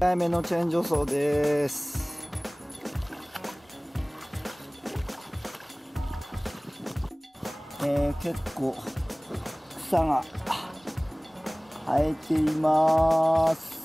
2回目のチェーン助走です。えー、結構草が生えています。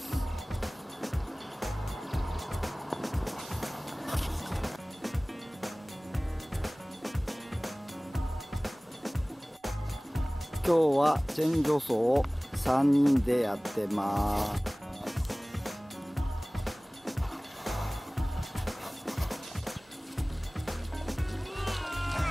今日はチェーン助走を3人でやってます。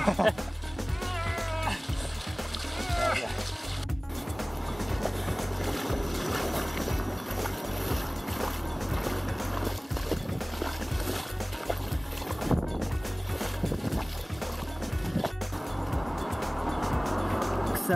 草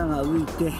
が浮いて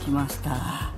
きました。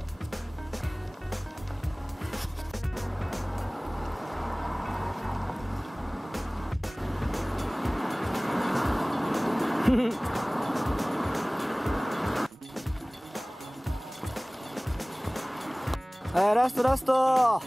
はいラストラスト。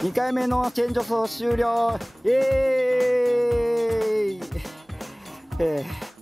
2 回目のチェンジョ走終了。イエーイ。えー。